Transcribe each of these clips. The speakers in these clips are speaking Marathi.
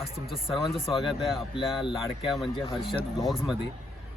आज तुमचं सर्वांचं स्वागत आहे आपल्या लाडक्या म्हणजे हर्षद ब्लॉग्समध्ये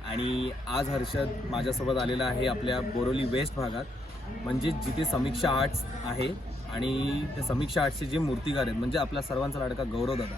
आणि आज हर्षद माझ्यासोबत आलेला आहे आपल्या बोरोली वेस्ट भागात. म्हणजे जिथे समीक्षा आर्ट्स आहे आणि त्या समीक्षा आर्ट्सचे जे मूर्तिकार आहेत म्हणजे आपला सर्वांचा लाडका गौरवदादा.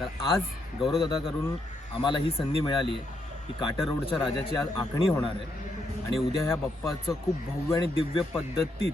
तर आज गौरवदादाकडून आम्हाला ही संधी मिळाली आहे की काटर रोडच्या राजाची आज आखणी होणार आहे. आणि उद्या ह्या बाप्पाचं खूप भव्य आणि दिव्य पद्धतीत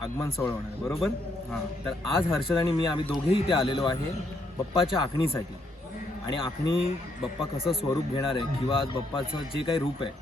आगमन सोहळा होणार आहे. बरोबर? हां. तर आज हर्षद आणि मी आम्ही दोघेही इथे आलेलो आहे. बप्पाच्या आखणीसाठी. आणि आखणी बप्पा कसं स्वरूप घेणार आहे किंवा आज जे काही रूप आहे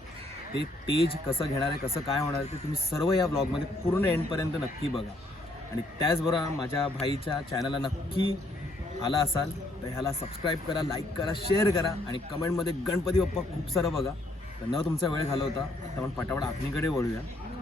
ते तेज कसं घेणार आहे कसं काय होणार आहे ते तुम्ही सर्व या ब्लॉगमध्ये पूर्ण एंडपर्यंत नक्की बघा. आणि त्याचबरोबर माझ्या भाईच्या चॅनलला नक्की आला असाल तर ह्याला सबस्क्राईब करा लाईक करा शेअर करा आणि कमेंटमध्ये गणपती बाप्पा खूप सारं बघा. तर न तुमचा वेळ घालवता आता आपण पटापट आखणीकडे वळूया.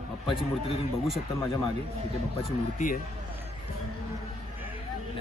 बाप्पाची मूर्ती तुम्ही बघू शकता माझ्या मागे. तिथे बाप्पाची मूर्ती आहे.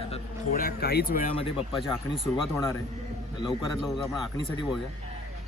आता थोड्या काहीच वेळामध्ये बाप्पाची आखणी सुरुवात होणार आहे. तर लवकरात लवकर आपण आखणीसाठी बघूया.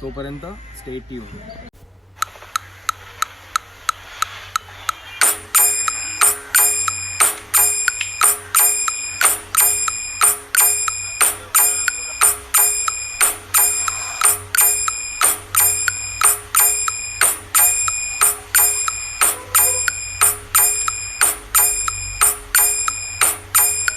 तोपर्यंत स्टेट टी